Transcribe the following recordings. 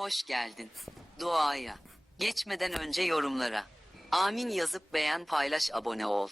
Hoş geldin. Duaya. Geçmeden önce yorumlara. Amin yazıp beğen paylaş abone ol.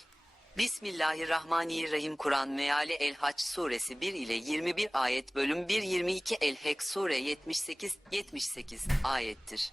Bismillahirrahmanirrahim Kur'an Meali El Haç suresi 1 ile 21 ayet bölüm 1 22 El Hek sure 78 78 ayettir.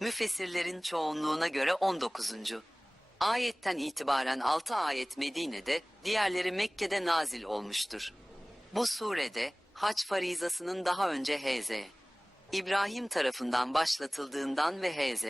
Müfessirlerin çoğunluğuna göre 19. Ayetten itibaren 6 ayet Medine'de, diğerleri Mekke'de nazil olmuştur. Bu surede hac farizasının daha önce Hz. İbrahim tarafından başlatıldığından ve Hz.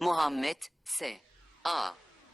Muhammed S. A.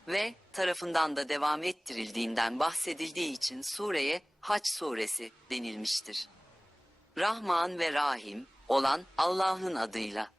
ve tarafından da devam ettirildiğinden bahsedildiği için sureye Haç suresi denilmiştir. Rahman ve Rahim olan Allah'ın adıyla.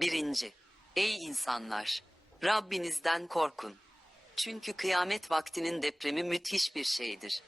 Birinci, ey insanlar! Rabbinizden korkun. Çünkü kıyamet vaktinin depremi müthiş bir şeydir.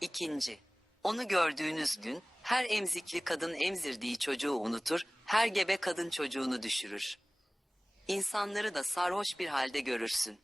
İkinci, onu gördüğünüz gün her emzikli kadın emzirdiği çocuğu unutur, her gebe kadın çocuğunu düşürür. İnsanları da sarhoş bir halde görürsün.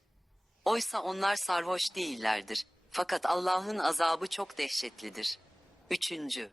Oysa onlar sarhoş değillerdir. Fakat Allah'ın azabı çok dehşetlidir. Üçüncü,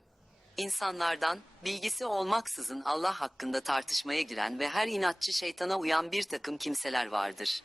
İnsanlardan bilgisi olmaksızın Allah hakkında tartışmaya giren ve her inatçı şeytana uyan bir takım kimseler vardır.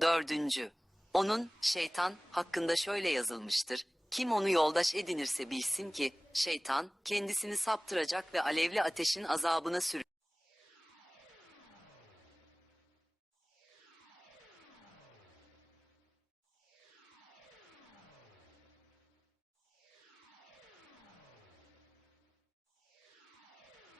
Dördüncü, onun şeytan hakkında şöyle yazılmıştır. Kim onu yoldaş edinirse bilsin ki şeytan kendisini saptıracak ve alevli ateşin azabına sürülecek.